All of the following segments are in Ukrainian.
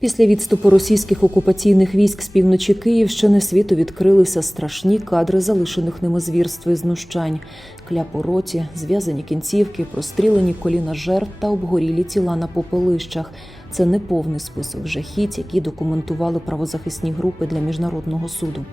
Після відступу російських окупаційних військ з півночі Київщини світу відкрилися страшні кадри залишених ними звірств і знущань. Кляп у роті, зв'язані кінцівки, прострілені коліна жертв та обгорілі тіла на попелищах. Це не повний список жахіть, які документували правозахисні групи для міжнародного суду.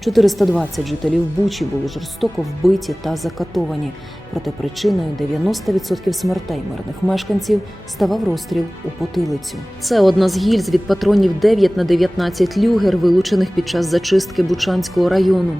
420 жителів Бучі були жорстоко вбиті та закатовані. Проте причиною 90% смертей мирних мешканців ставав розстріл у потилицю. Це одна з гільз від патронів 9 на 19 люгер, вилучених під час зачистки Бучанського району.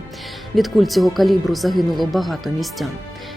Від куль цього калібру загинуло багато містян.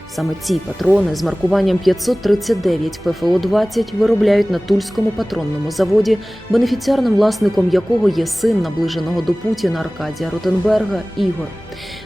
Саме ці патрони з маркуванням 539 ПФО-20 виробляють на Тульському патронному заводі, бенефіціарним власником якого є син наближеного до Путіна Аркадія Ротенберга Ігор.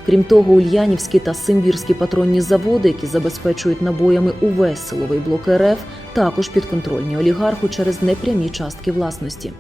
Крім того, Ульянівські та Симбірські патронні заводи, які забезпечують набоями увесь силовий блок РФ, також підконтрольні олігарху через непрямі частки власності.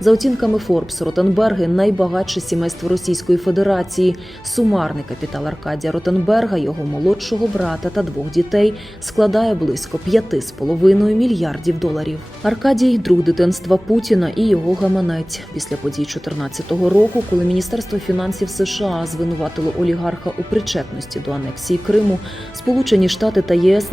За оцінками Форбс, Ротенберги найбагатше сімейство Російської Федерації. Сумарний капітал Аркадія Ротенберга, його молодшого брата та двох дітей складає близько 5,5 мільярдів доларів. Аркадій друг дитинства Путіна і його гаманець. Після подій 2014 року, коли Міністерство фінансів США звинуватило олігарха у причетності до анексії Криму, Сполучені Штати та єС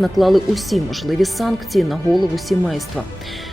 наклали усі можливі санкції на голову сімейства.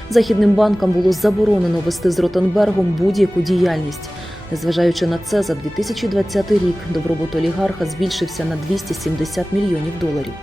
Західним банкам було заборонено вести з Ротенбергом будь-яку діяльність. Незважаючи на це, за 2020 рік добробут олігарха збільшився на 270 мільйонів доларів.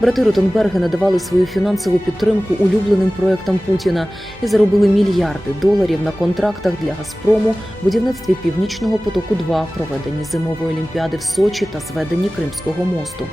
Брати Ротенберги надавали свою фінансову підтримку улюбленим проектам Путіна і заробили мільярди доларів на контрактах для Газпрому, будівництві Північного потоку 2 проведенні зимової олімпіади в Сочі та зведенні Кримського мосту.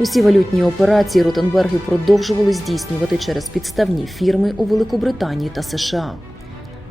Усі валютні операції Ротенберги продовжували здійснювати через підставні фірми у Великобританії та США.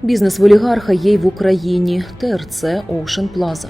Бізнес в олігарха є й в Україні ТРЦ Ocean Plaza.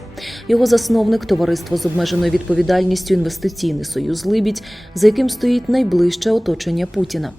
Його засновник товариство з обмеженою відповідальністю Інвестиційний союз Либідь, за яким стоїть найближче оточення Путіна.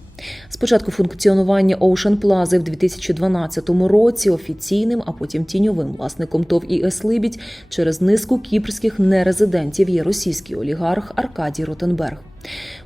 Спочатку функціонування Ocean Plaza в 2012 році офіційним, а потім тіньовим власником ТОВ ІС Либідь через низку кіпрських нерезидентів є російський олігарх Аркадій Ротенберг.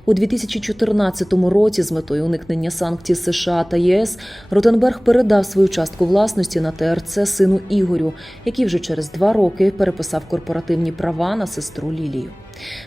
У 2014 році з метою уникнення санкцій США та ЄС Ротенберг передав свою частку власності на ТРЦ сину Ігорю, який вже через два роки переписав корпоративні права на сестру Лілію.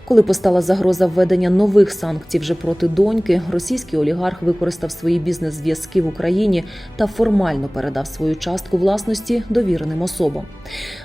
Коли постала загроза введення нових санкцій вже проти доньки, російський олігарх використав свої бізнес-зв'язки в Україні та формально передав свою частку власності довіреним особам.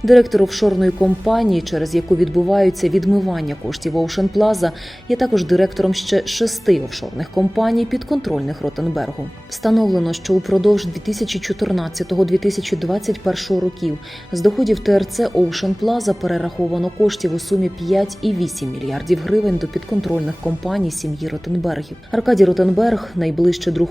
Директор офшорної компанії, через яку відбуваються відмивання коштів Ocean Plaza, є також директором ще шести офшорних компаній, підконтрольних Ротенбергу. Встановлено, що упродовж 2014-2021 років з доходів ТРЦ Ocean Plaza перераховано коштів у сумі 5,8 мільярдів гривень до підконтрольних компаній сім'ї Ротенбергів. Аркадій Ротенберг найближчий друг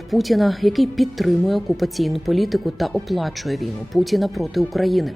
Путіна, який підтримує окупаційну політику та оплачує війну Путіна проти України.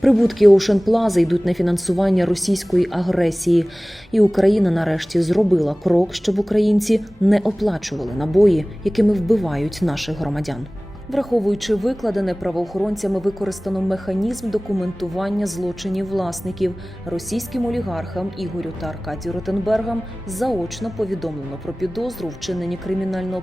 Прибутки Ocean Plaza йдуть на фінансування російської агресії, і Україна нарешті зробила крок, щоб українці не оплачували набої, якими вбивають наших громадян. Враховуючи викладене правоохоронцями використано механізм документування злочинів власників російським олігархам Ігорю та Аркадію Ротенбергам заочно повідомлено про підозру у вчиненні кримінального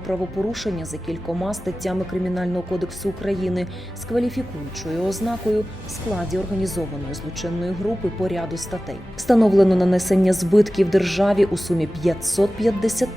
правопорушення за кількома статтями Кримінального кодексу України з кваліфікуючою ознакою в складі організованої злочинної групи по ряду статей. Встановлено нанесення збитків державі у сумі 550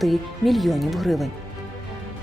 мільйонів гривень.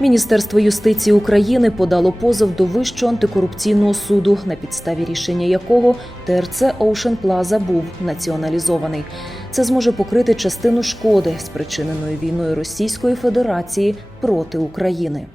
Міністерство юстиції України подало позов до Вищого антикорупційного суду, на підставі рішення якого ТРЦ Оушен Плаза був націоналізований. Це зможе покрити частину шкоди, спричиненої війною Російської Федерації проти України.